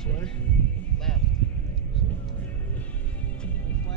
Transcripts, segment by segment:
This way. Left.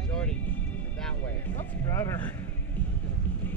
Jordy, that way. That's better.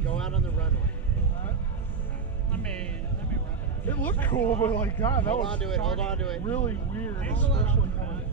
Go out on the runway. Let me, let me wrap it. It looked cool, but like God, that Hold was on to it, hold on to it. really weird, Hold on. especially coming.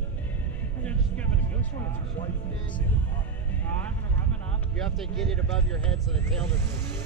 I'm gonna just give it a go. This one it's white. You can see the bottom. Uh, I'm gonna rub it up. You have to get it above your head so the tail doesn't hit you.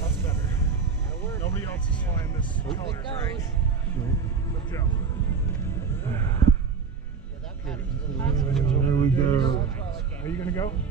That's better. Nobody else is flying this color, right? goes. But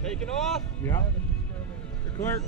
Taking off. Yeah. Clear.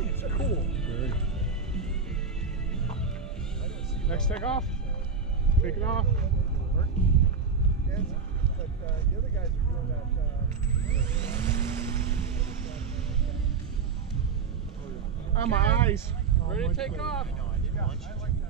It's cool. Next takeoff. Taking off. Ah, my eyes. Ready to take off.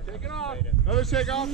Take it off. Another takeoff.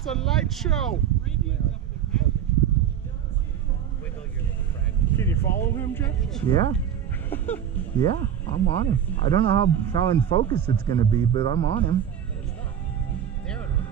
It's a light show. Wiggle your little frag. Can you follow him, Jeff? Yeah. Yeah, I'm on him. I don't know how, how in focus it's going to be, but I'm on him. But it's not. Narrowed with it.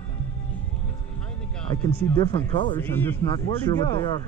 It's behind the gun. I can see different colors. I'm just not Where'd sure what they are.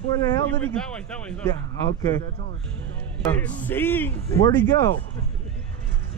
Where the hell did he go? That way, that way. That Yeah, okay. See? Where'd he go?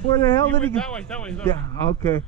Where the hell You did he go? that way, that way. That way. Yeah, okay.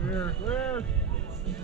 Take off. There, there. There's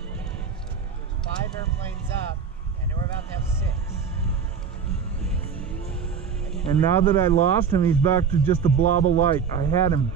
five airplanes up, and we're about to have six. And now that I lost him, he's back to just a blob of light. I had him.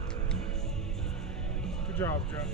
Good job, Jeff.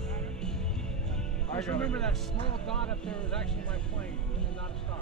I Just remember it. that small dot up there was actually my plane and not a star.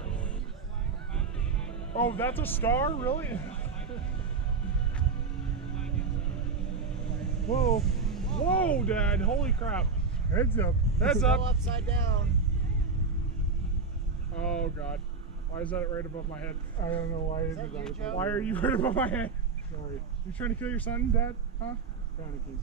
Oh, that's a star? Really? Whoa. Whoa, Dad. Holy crap. Heads up. Heads Go up. upside down. Oh, God. Why is that right above my head? I don't know why Is that you, Joe? Why are you right above my head? Sorry. You trying to kill your son, Dad? Huh? Trying to kill.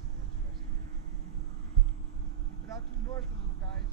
Out to the north, little guys.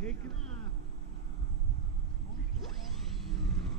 Take it off.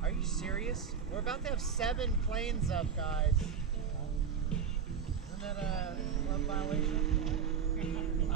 Are you serious? We're about to have seven planes up, guys. Isn't that a club violation?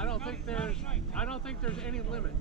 I don't think there's, I don't think there's any limit.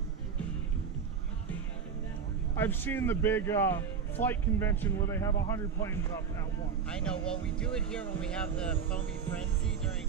I've seen the big uh, flight convention where they have 100 planes up at once. I know. Well, we do it here when we have the foamy frenzy during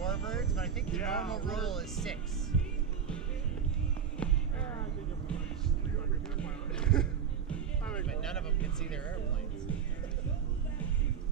warbirds, but I think the Yeah, normal rule is six. But none of them can see their airplanes.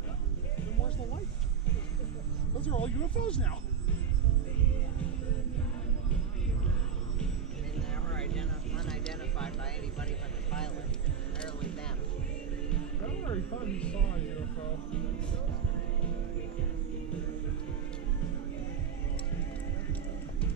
Then where's the light? Those are all UFOs now.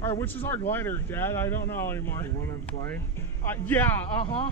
All right, which is our glider, Dad? I don't know anymore. The one I'm flying? Uh, yeah, uh-huh.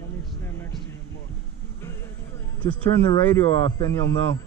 Let me stand next to you and look. Just turn the radio off, then you'll know.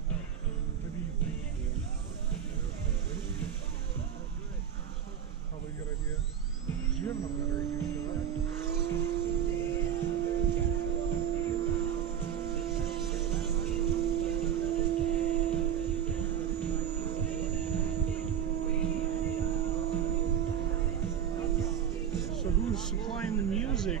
The music?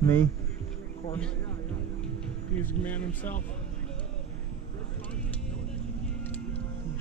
Me. Of course. The man himself.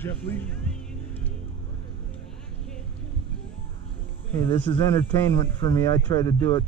Jeff Lee. Hey, this is entertainment for me. I try to do it.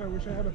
God, I wish I had a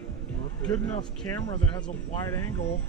good enough camera that has a wide angle.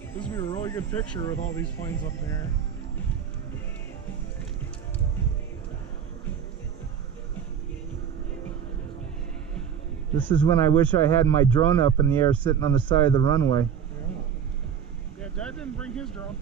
This would be a really good picture with all these planes up there. This is when I wish I had my drone up in the air sitting on the side of the runway. Yeah, yeah Dad didn't bring his drone.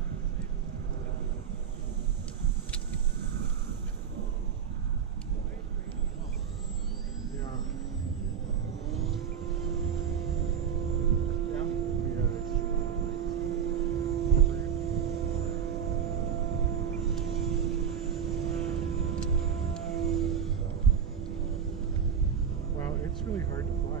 Really hard to fly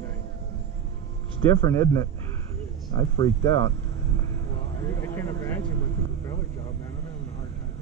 night. It's different, isn't it? It is. I freaked out. Well, I, I can't imagine with the propeller job, man. I'm having a hard time.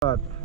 But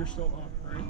You're still up, right?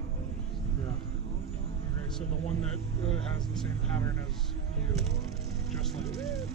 Yeah. Okay, so the one that uh, has the same pattern as you just landed.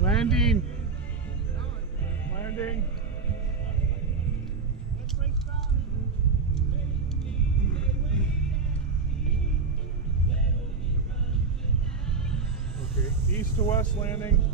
Landing. Landing. East to west landing.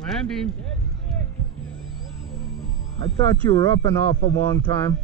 Landing. I thought you were up an awful long time.